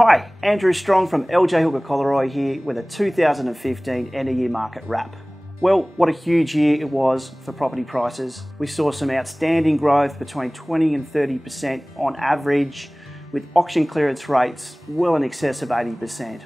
Hi, Andrew Strong from LJ Hooker Collaroy here with a 2015 end of year market wrap. Well, what a huge year it was for property prices. We saw some outstanding growth between 20 and 30% on average, with auction clearance rates well in excess of 80%.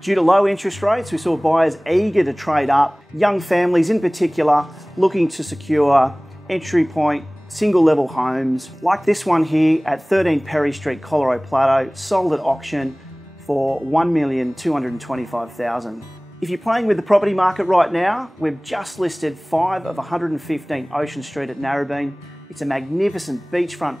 Due to low interest rates, we saw buyers eager to trade up, young families in particular looking to secure entry point single level homes like this one here at 13 Perry Street, Collaroy Plateau, sold at auction for 1,225,000. If you're playing with the property market right now, we've just listed five of 115 Ocean Street at Narrabeen. It's a magnificent beachfront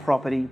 property.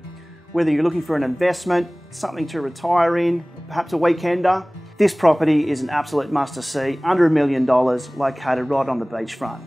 Whether you're looking for an investment, something to retire in, perhaps a weekender, this property is an absolute must to see, under a million dollars, located right on the beachfront.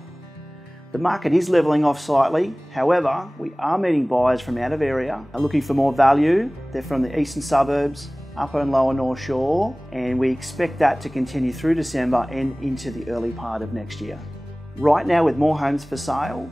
The market is levelling off slightly, however, we are meeting buyers from out of area are looking for more value. They're from the eastern suburbs, upper and lower North Shore, and we expect that to continue through December and into the early part of next year. Right now, with more homes for sale,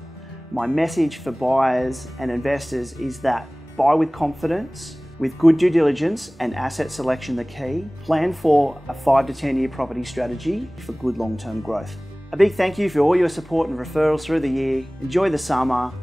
my message for buyers and investors is that buy with confidence, with good due diligence and asset selection the key, plan for a 5 to 10 year property strategy for good long term growth. A big thank you for all your support and referrals through the year. Enjoy the summer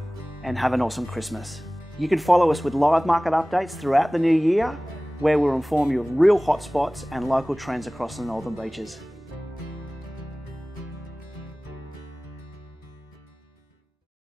and have an awesome Christmas. You can follow us with live market updates throughout the new year where we'll inform you of real hotspots and local trends across the Northern Beaches.